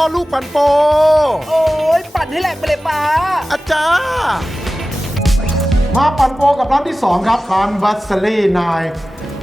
พ่อลูกปันโป โอ้ยปั่นให้แหลกไปเลยป้า อาจารย์มาปั่นโปรกับร้านที่ 2 ครับร้านวัสลี่นาย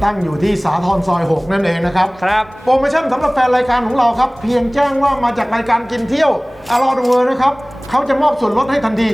ตั้งอยู่ที่สาทรซอย 6 นั่นเองนะครับ ครับ โปรโมชั่นสำหรับแฟนรายการของเราครับ เพียงแจ้งว่ามาจากรายการกินเที่ยวอร่อยเวอร์นะครับเขาจะมอบส่วนลดให้ทันที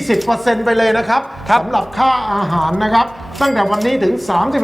20%ไปเลยนะครับครับ สำหรับค่าอาหารนะครับ ตั้งแต่วันนี้ถึง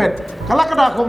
31 กรกฎาคม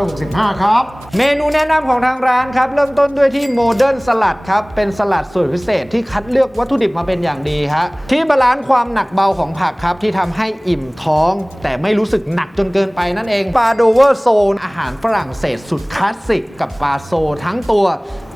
2565 ครับ เมนูแนะนำของทางร้านครับ เริ่มต้นด้วยที่โมเดิร์นสลัดครับ เป็นสลัดสูตรพิเศษที่คัดเลือกวัตถุดิบมาเป็นอย่างดีฮะที่บาลานซ์ความหนักเบาของผักครับ ที่ทำให้อิ่มท้อง แต่ไม่รู้สึกหนักจนเกินไปนั่นเองปลาโดเวอร์โซนอาหารฝรั่งเศสสุดคลาสสิกกับปลาโซทั้งตัว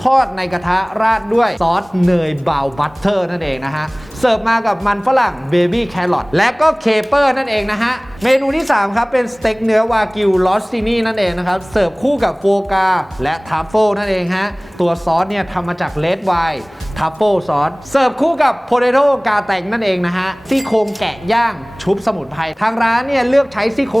ทอดในกระทะราดด้วยซอสเนยบาวบัตเตอร์นั่นเองนะฮะเสิร์ฟมากับมันฝรั่งเบบี้แครอทและก็เคเปอร์นั่นเองนะฮะเมนูที่ 3 ครับ เป็นสเต็กเนื้อวากิวลอสตินี่นั่นเองนะครับ เสิร์ฟคู่กับโฟกาและทัฟเฟิลนั่นเองฮะ ตัวซอสเนี่ยทำมาจากเลดไวน์ทัฟเฟิลซอสเสิร์ฟคู่กับโพเตโต้กาแตงนั่นเองนะฮะซี่โครงแกะย่างชุบสมุนไพรทางร้านเนี่ยเลือกใช้ซี่โคร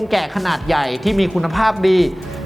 งแกะขนาดใหญ่ที่มีคุณภาพดี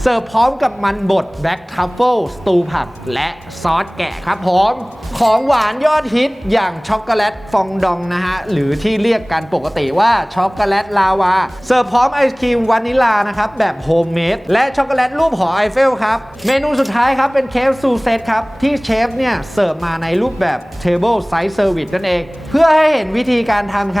เสิร์ฟพร้อมกับมันบดแบล็กทัฟเฟิลสตูผักและซอสแกะครับผมของหวานยอดฮิตอย่างช็อกโกแลตฟองดองนะฮะ หรือที่เรียกกันปกติว่าช็อกโกแลตลาวา เสิร์ฟพร้อมไอศครีมวานิลานะครับ แบบโฮมเมดและช็อกโกแลตรูปหอไอเฟลครับ เมนูสุดท้ายครับ เป็นเคฟซูเซตครับ ที่เชฟเนี่ย เสิร์ฟมาในรูปแบบ Table Size Service นั่นเอง เพื่อให้เห็นวิธีการทำค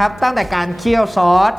รับ ตั้งแต่การเคี่ยวซอส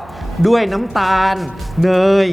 ด้วยน้ำตาล เนย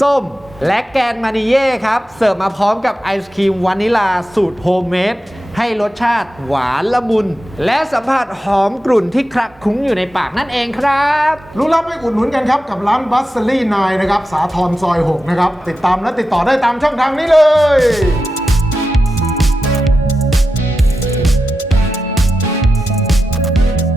ส้ม และแกนมานิเย่ครับ เสิร์ฟมาพร้อมกับไอศครีมวานิลาสูตรโฮมเมดให้รสชาติหวานละมุน และสัมผัสหอมกลุ่นที่คลักคุ้งอยู่ในปากนั่นเองครับ รู้แล้วไปอุดหนุนกันครับ กับร้านบัสลี่นายนะครับ สาทรซอย 6 นะครับ ติดตามและติดต่อได้ตามช่องทางนี้เลย